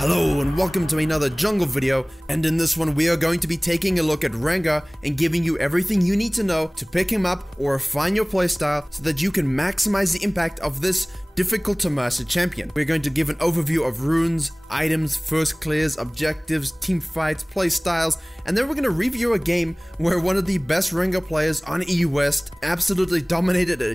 Hello and welcome to another jungle video and in this one we are going to be taking a look at Rengar and giving you everything you need to know to pick him up or refine your playstyle so that you can maximize the impact of this difficult to master champion. We're going to give an overview of runes, items, first clears, objectives, team fights, playstyles, and then we're going to review a game where one of the best Rengar players on EU West absolutely dominated a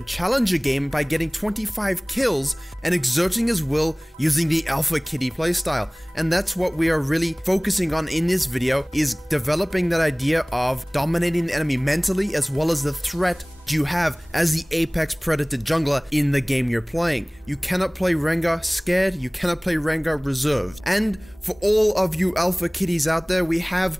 challenger game by getting 25 kills and exerting his will using the Alpha Kitty playstyle. And that's what we are really focusing on in this video is developing that idea of dominating the enemy mentally as well as the threat you have as the apex predator jungler in the game you're playing. You cannot play Rengar scared, you cannot play Rengar reserved. And for all of you alpha kitties out there, we have,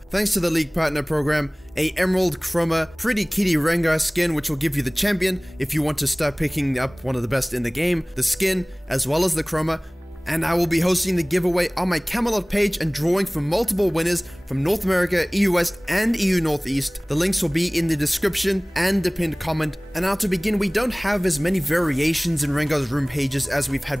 thanks to the League Partner Program, a Emerald Chroma Pretty Kitty Rengar skin which will give you the champion if you want to start picking up one of the best in the game, the skin as well as the Chroma and I will be hosting the giveaway on my Camelot page and drawing for multiple winners from North America, EU West, and EU Northeast. The links will be in the description and the pinned comment. And now to begin, we don't have as many variations in Rengar's rune pages as we've had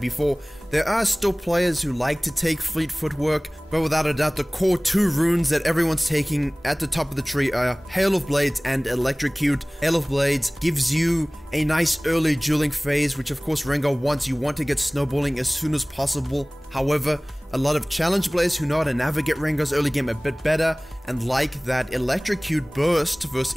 before. There are still players who like to take fleet footwork, but without a doubt the core two runes that everyone's taking at the top of the tree are Hail of Blades and Electrocute. Hail of Blades gives you a nice early dueling phase, which of course Rengar wants. You want to get snowballing as soon as possible. However, a lot of challenge players who know how to navigate Rengar's early game a bit better and like that Electrocute burst versus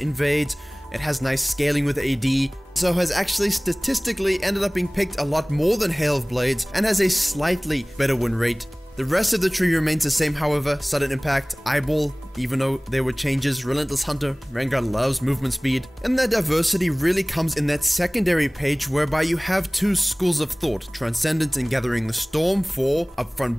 invades. It has nice scaling with AD, so has actually statistically ended up being picked a lot more than Hail of Blades and has a slightly better win rate. The rest of the tree remains the same however, sudden impact, eyeball, even though there were changes, relentless hunter, Rengar loves movement speed, and that diversity really comes in that secondary page whereby you have two schools of thought, Transcendence and Gathering the Storm for upfront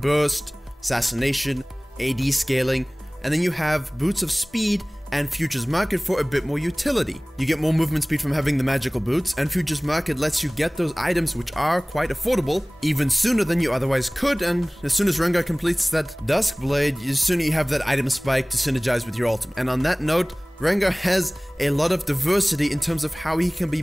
burst, assassination, AD scaling, and then you have Boots of Speed and Futures Market for a bit more utility. You get more movement speed from having the magical boots, and Futures Market lets you get those items which are quite affordable, even sooner than you otherwise could, and as soon as Rengar completes that Dusk Blade, as soon you have that item spike to synergize with your ultimate. And on that note, Rengar has a lot of diversity in terms of how he can be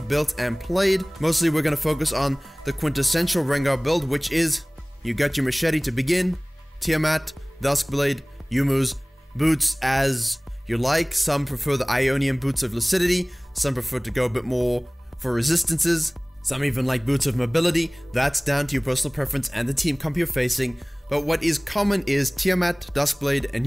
built and played. Mostly we're going to focus on the quintessential Rengar build, which is you got your machete to begin, Tiamat, Duskblade, Youmuu's, boots as you like. Some prefer the Ionian Boots of Lucidity, some prefer to go a bit more for resistances, some even like Boots of Mobility. That's down to your personal preference and the team comp you're facing. But what is common is Tiamat, Duskblade, and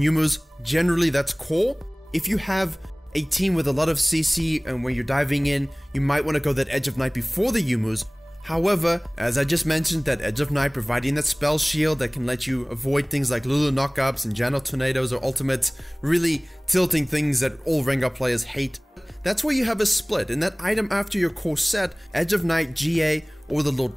Youmuu's. Generally, that's core. If you have a team with a lot of CC and when you're diving in, you might want to go that Edge of Night before the Youmuu's However, as I just mentioned, that Edge of Night providing that spell shield that can let you avoid things like Lulu knockups and Janna tornadoes or ultimates, really tilting things that all Rengar players hate. That's where you have a split. In that item after your core set, Edge of Night, GA, or the Lord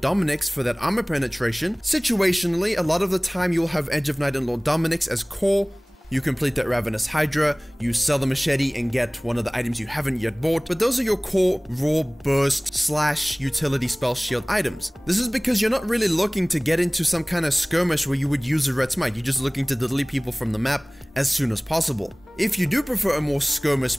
Dominik's for that armor penetration. Situationally, a lot of the time you'll have Edge of Night and Lord Dominik's as core, you complete that Ravenous Hydra, you sell the machete and get one of the items you haven't yet bought, but those are your core raw burst slash utility spell shield items. This is because you're not really looking to get into some kind of skirmish where you would use a red smite, you're just looking to delete people from the map as soon as possible. If you do prefer a more skirmish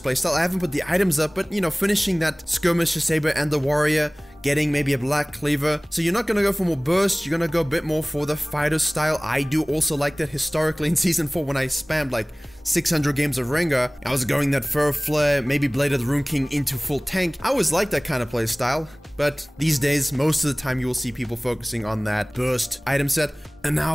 playstyle, I haven't put the items up, but you know, finishing that skirmish Saber and the warrior, getting maybe a black cleaver. So you're not going to go for more burst, you're going to go a bit more for the fighter style. I do also like that historically in season 4 when I spammed like 600 games of Rengar, I was going that Feral Flare, maybe Blade of the Ruined King into full tank. I always like that kind of play style. But these days, most of the time you will see people focusing on that burst item set. And now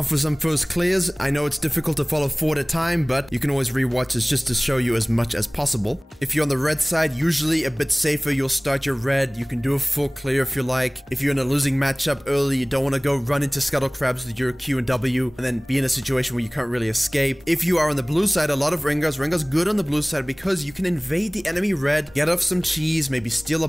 for some first clears. I know it's difficult to follow four at a time, but you can always rewatch this just to show you as much as possible. If you're on the red side, usually a bit safer, you'll start your red. You can do a full clear if you like. If you're in a losing matchup early, you don't want to go run into Scuttle Crabs with your Q and W and then be in a situation where you can't really escape. If you are on the blue side, a lot of Rengars, Rengar's good on the blue side because you can invade the enemy red, get off some cheese, maybe steal a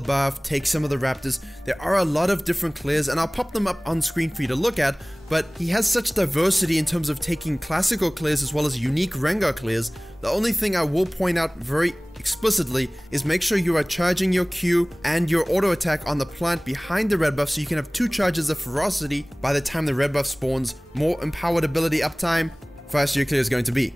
buff, take some of the raptors. There are a lot of different clears and I'll pop them up on screen for you to look at, but he has such diversity in terms of taking classical clears as well as unique Rengar clears. The only thing I will point out very explicitly is make sure you are charging your Q and your auto attack on the plant behind the red buff so you can have two charges of ferocity by the time the red buff spawns. More empowered ability uptime, faster your clear is going to be.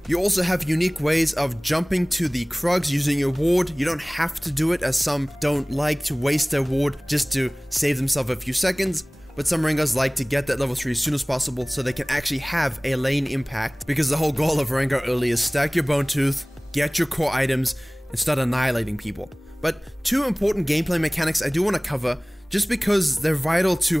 You also have unique ways of jumping to the Krugs using your ward. You don't have to do it as some don't like to waste their ward just to save themselves a few seconds. But some Rengars like to get that level 3 as soon as possible so they can actually have a lane impact because the whole goal of Rengar early is stack your Bone Tooth, get your core items, and start annihilating people. But two important gameplay mechanics I do want to cover just because they're vital to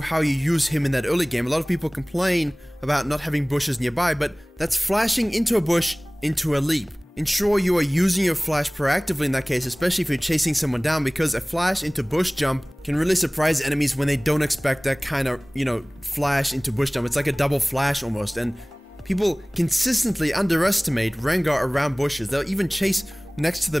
how you use him in that early game. A lot of people complain about not having bushes nearby, but that's flashing into a bush into a leap. Ensure you are using your flash proactively in that case, especially if you're chasing someone down, because a flash into bush jump can really surprise enemies when they don't expect that kind of, you know, flash into bush jump. It's like a double flash almost, and people consistently underestimate Rengar around bushes. They'll even chase next to the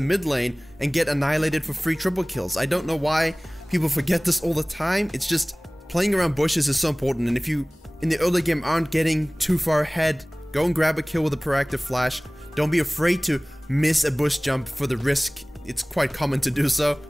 mid lane and get annihilated for free triple kills. I don't know why people forget this all the time. It's just playing around bushes is so important, and if you in the early game aren't getting too far ahead, go and grab a kill with a proactive flash don't be afraid to miss a bush jump for the risk. It's quite common to do so.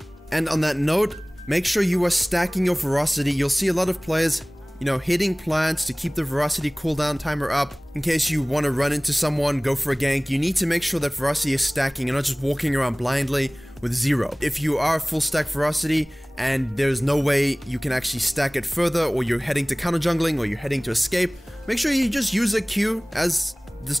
And on that note, make sure you are stacking your ferocity. You'll see a lot of players, you know, hitting plants to keep the ferocity cooldown timer up. In case you want to run into someone, go for a gank, you need to make sure that ferocity is stacking and not just walking around blindly with zero. If you are full stack ferocity and there's no way you can actually stack it further or you're heading to counter jungling or you're heading to escape, make sure you just use a Q as this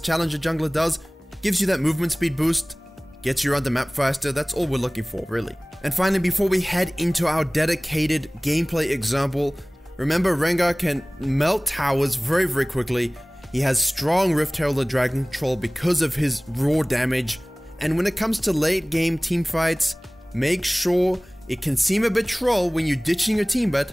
challenger jungler does gives you that movement speed boost, gets you around the map faster, that's all we're looking for, really. And finally, before we head into our dedicated gameplay example, remember Rengar can melt towers very, very quickly. He has strong Rift Herald Dragon Control because of his raw damage. And when it comes to late game team fights, make sure it can seem a bit troll when you're ditching your team, but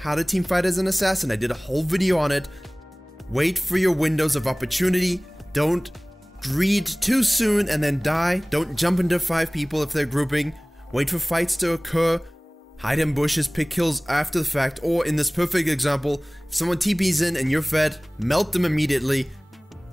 how to team fight as an assassin. I did a whole video on it. Wait for your windows of opportunity. Don't greed too soon and then die. Don't jump into five people if they're grouping. Wait for fights to occur. Hide in bushes, pick kills after the fact, or in this perfect example, if someone TP's in and you're fed, melt them immediately.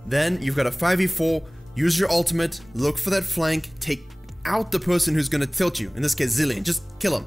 Then you've got a 5v4, use your ultimate, look for that flank, take out the person who's gonna tilt you, in this case Zilean, just kill him.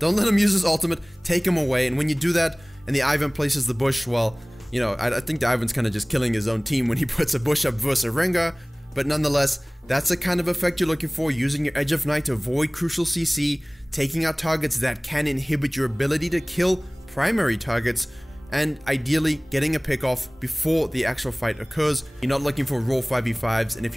Don't let him use his ultimate, take him away, and when you do that, and the Ivern places the bush, well, you know, I, I think Ivern's kind of just killing his own team when he puts a bush up versus a Rengar, but nonetheless, that's the kind of effect you're looking for, using your Edge of Night to avoid crucial CC, taking out targets that can inhibit your ability to kill primary targets, and ideally getting a pick off before the actual fight occurs. You're not looking for raw 5v5s, and if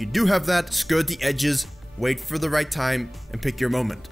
you do have that, skirt the edges, wait for the right time, and pick your moment.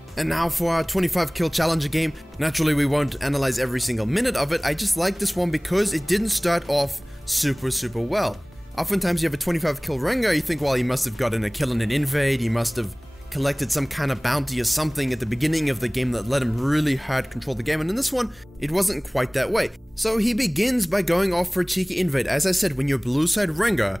And now for our 25 kill challenger game. Naturally, we won't analyze every single minute of it. I just like this one because it didn't start off super, super well. Oftentimes you have a 25 kill Rengar, you think, well, he must have gotten a kill in an invade, he must have collected some kind of bounty or something at the beginning of the game that let him really hard control the game, and in this one, it wasn't quite that way. So he begins by going off for a cheeky invade. As I said, when you're blue side Rengar,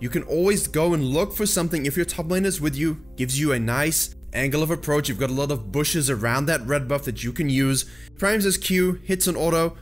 you can always go and look for something if your top lane is with you, gives you a nice angle of approach. You've got a lot of bushes around that red buff that you can use. Primes his Q, hits an auto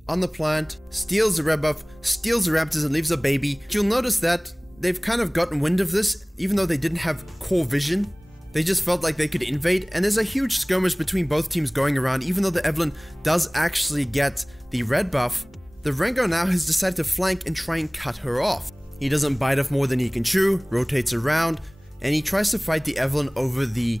on the plant, steals the red buff, steals the raptors and leaves a baby. You'll notice that they've kind of gotten wind of this, even though they didn't have core vision. They just felt like they could invade, and there's a huge skirmish between both teams going around, even though the Evelynn does actually get the red buff. The Rengar now has decided to flank and try and cut her off. He doesn't bite off more than he can chew, rotates around, and he tries to fight the Evelynn over the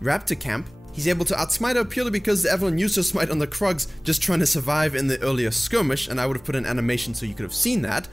Raptor camp. He's able to outsmite her purely because the Evelynn used her smite on the Krugs just trying to survive in the earlier skirmish, and I would have put an animation so you could have seen that.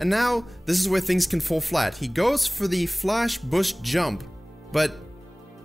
And now, this is where things can fall flat. He goes for the flash bush jump, but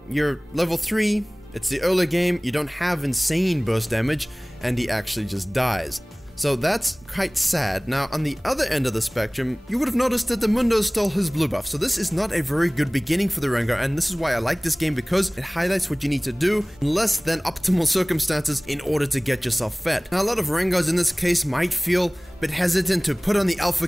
you're level 3, it's the early game, you don't have insane burst damage, and he actually just dies. So that's quite sad. Now, on the other end of the spectrum, you would have noticed that the Mundo stole his blue buff. So this is not a very good beginning for the Rengar, and this is why I like this game because it highlights what you need to do in less than optimal circumstances in order to get yourself fed. Now, a lot of Rengars in this case might feel bit hesitant to put on the Alpha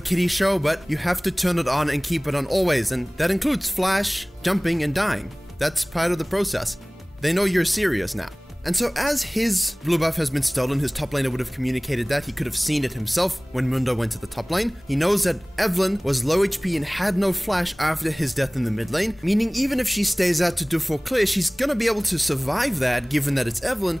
Kitty show, but you have to turn it on and keep it on always, and that includes flash, jumping, and dying. That's part of the process. They know you're serious now. And so as his blue buff has been stolen, his top laner would have communicated that. He could have seen it himself when Mundo went to the top lane. He knows that Evelynn was low HP and had no flash after his death in the mid lane, meaning even if she stays out to do full clear, she's gonna be able to survive that given that it's Evelynn,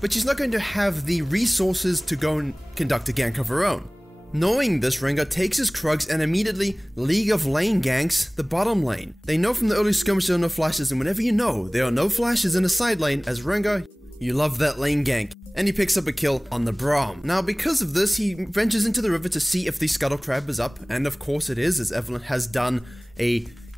but she's not going to have the resources to go and conduct a gank of her own. Knowing this, Rengar takes his Krugs and immediately League of Lane ganks the bottom lane. They know from the early skirmish there are no flashes, and whenever you know there are no flashes in a side lane, as Rengar, you love that lane gank. and he picks up a kill on the Braum. Now, because of this, he ventures into the river to see if the Scuttle Crab is up, and of course it is, as Evelynn has done a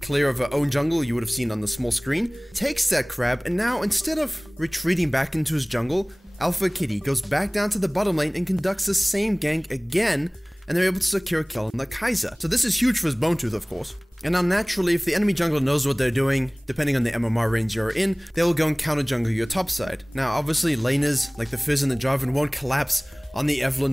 clear of her own jungle you would have seen on the small screen, takes that crab, and now instead of retreating back into his jungle, Alpha Kitty goes back down to the bottom lane and conducts the same gank again, and they're able to secure a kill on the Kai'Sa. So this is huge for his Bone Tooth, of course. And now naturally, if the enemy jungler knows what they're doing, depending on the MMR range you're in, they will go and counter jungle your top side. Now obviously laners like the Fizz and the Jarvan won't collapse on the Evelynn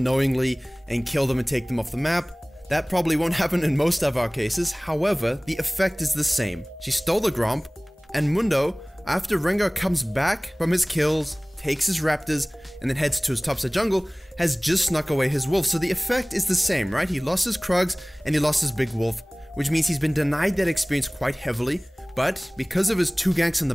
knowingly and kill them and take them off the map. That probably won't happen in most of our cases, however, the effect is the same. She stole the Gromp, and Mundo, after Rengar comes back from his kills, takes his raptors, and then heads to his topside jungle, has just snuck away his wolf. So the effect is the same, right? He lost his Krugs, and he lost his big wolf, which means he's been denied that experience quite heavily, but because of his two ganks in the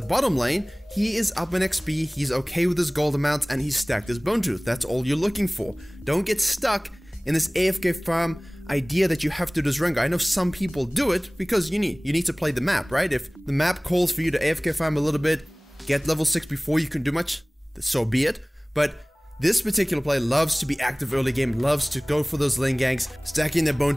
bottom lane, he is up in XP, he's okay with his gold amounts, and he's stacked his Bone Tooth. That's all you're looking for. Don't get stuck in this AFK farm idea that you have to do Rengar. I know some people do it because you need you need to play the map, right? If the map calls for you to AFK farm a little bit, get level 6 before you can do much, so be it. But this particular player loves to be active early game, loves to go for those lane ganks, stacking their Bone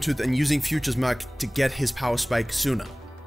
Tooth and using Futures Mark to get his power spike sooner.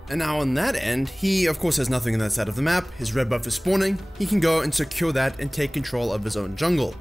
And now on that end, he of course has nothing on that side of the map, his red buff is spawning, he can go and secure that and take control of his own jungle.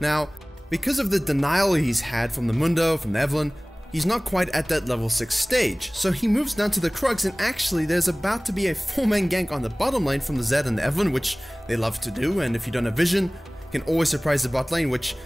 Now, because of the denial he's had from the Mundo, from the Evelynn, he's not quite at that level 6 stage, so he moves down to the Krugs and actually there's about to be a 4-man gank on the bottom lane from the Zed and the Evelynn, which they love to do, and if you don't have vision, can always surprise the bot lane, which,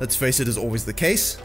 let's face it, is always the case.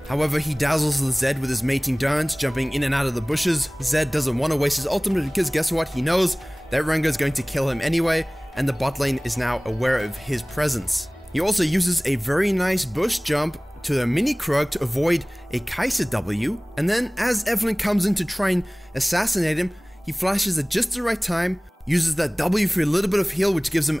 However, he dazzles the Zed with his mating dance, jumping in and out of the bushes. Zed doesn't want to waste his ultimate because guess what? He knows that Rengar is going to kill him anyway, and the bot lane is now aware of his presence. He also uses a very nice bush jump to the mini Krug to avoid a Kai'Sa W, and then as Evelynn comes in to try and assassinate him, he flashes at just the right time, uses that W for a little bit of heal which gives him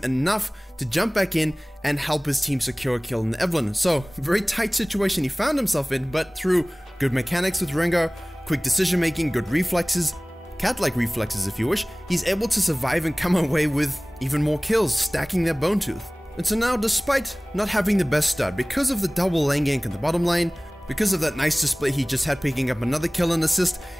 enough to jump back in and help his team secure a kill in Evelynn. So, very tight situation he found himself in, but through good mechanics with Rengar, quick decision making, good reflexes, cat-like reflexes if you wish, he's able to survive and come away with even more kills, stacking their Bone Tooth. And so now, despite not having the best start, because of the double lane gank in the bottom lane, because of that nice display he just had picking up another kill and assist,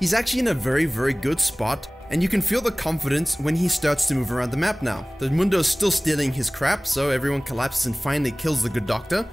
he's actually in a very, very good spot and you can feel the confidence when he starts to move around the map now. The Mundo is still stealing his crap, so everyone collapses and finally kills the good doctor.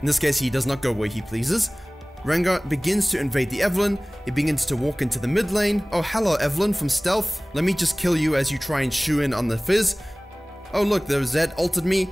In this case, he does not go where he pleases. Rengar begins to invade the Evelynn, he begins to walk into the mid lane. Oh hello Evelynn from stealth, let me just kill you as you try and shoe in on the Fizz. Oh look, the Zed altered me,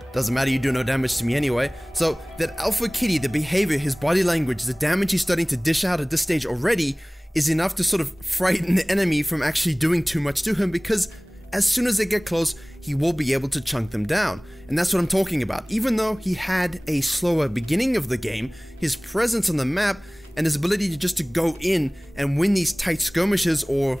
doesn't matter, you do no damage to me anyway. So that Alpha Kitty, the behavior, his body language, the damage he's starting to dish out at this stage already is enough to sort of frighten the enemy from actually doing too much to him because as soon as they get close, he will be able to chunk them down. And that's what I'm talking about. Even though he had a slower beginning of the game, his presence on the map and his ability to just to go in and win these tight skirmishes or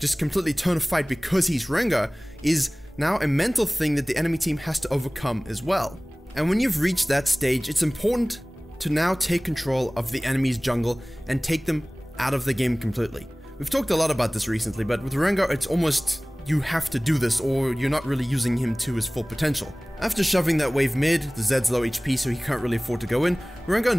just completely turn a fight because he's Rengar is now a mental thing that the enemy team has to overcome as well. And when you've reached that stage, it's important to now take control of the enemy's jungle and take them out of the game completely. We've talked a lot about this recently, but with Rengar, it's almost you have to do this or you're not really using him to his full potential. After shoving that wave mid, the Zed's low HP so he can't really afford to go in, Rengar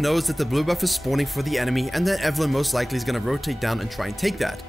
knows that the blue buff is spawning for the enemy and that Evelynn most likely is going to rotate down and try and take that.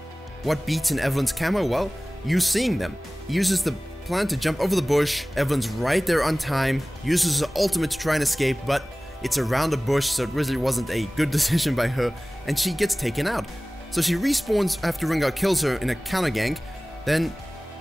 What beats in Evelynn's camo? Well, you seeing them. He uses the plan to jump over the bush, Evelynn's right there on time, uses her ultimate to try and escape, but it's around a bush, so it really wasn't a good decision by her, and she gets taken out. So she respawns after Rengar kills her in a counter gank, then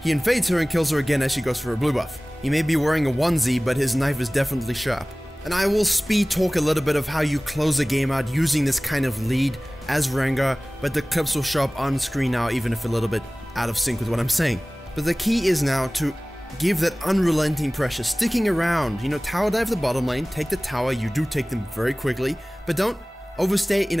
he invades her and kills her again as she goes for a blue buff. He may be wearing a onesie, but his knife is definitely sharp. And I will speed talk a little bit of how you close a game out using this kind of lead as Rengar, but the clips will show up on screen now even if a little bit out of sync with what I'm saying. But the key is now to give that unrelenting pressure, sticking around. You know, tower dive the bottom lane, take the tower, you do take them very quickly, but don't overstay in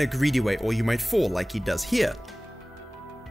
a greedy way or you might fall like he does here.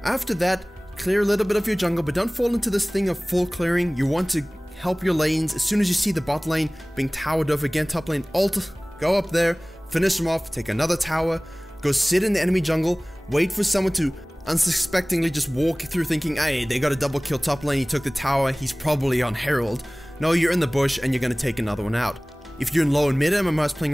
After that, clear a little bit of your jungle, but don't fall into this thing of full clearing. You want to help your lanes. As soon as you see the bot lane being towered over again, top lane, alt, go up there, finish them off, take another tower, go sit in the enemy jungle, wait for someone to unsuspectingly just walk through thinking, hey, they got a double kill top lane, he took the tower, he's probably on Herald. No, you're in the bush and you're gonna take another one out. If you're in low and mid MMRs playing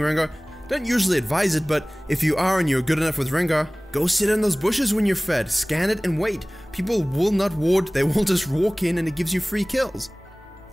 Rengar, don't usually advise it, but if you are and you're good enough with Rengar, go sit in those bushes when you're fed, scan it and wait. People will not ward, they will just walk in and it gives you free kills.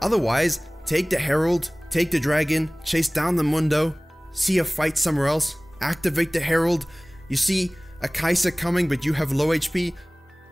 Otherwise, take the Herald, take the Dragon, chase down the Mundo, see a fight somewhere else, activate the Herald, you see a Kai'Sa coming but you have low HP,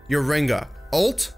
your Rengar, ult,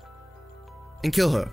and kill her.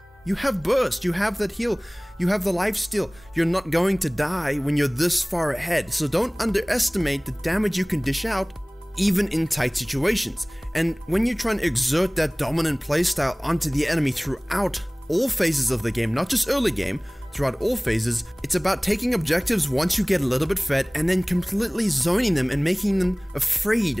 You have burst, you have that heal, you have the life steal. You're not going to die when you're this far ahead, so don't underestimate the damage you can dish out even in tight situations. And when you try and exert that dominant playstyle onto the enemy throughout all phases of the game, not just early game, throughout all phases, it's about taking objectives once you get a little bit fed and then completely zoning them and making them afraid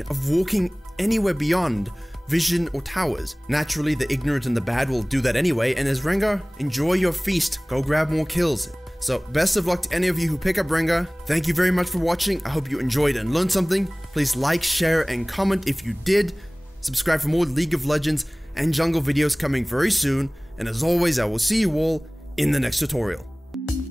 of walking anywhere beyond vision or towers. Naturally, the ignorant and the bad will do that anyway, and as Rengar, enjoy your feast, go grab more kills. So, best of luck to any of you who pick up Rengar. Thank you very much for watching. I hope you enjoyed and learned something. Please like, share, and comment if you did. Subscribe for more League of Legends and jungle videos coming very soon. And as always, I will see you all in the next tutorial.